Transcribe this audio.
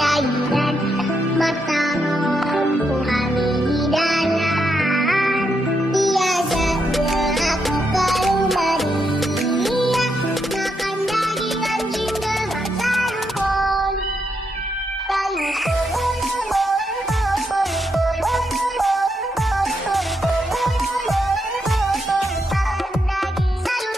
dài đàn mặt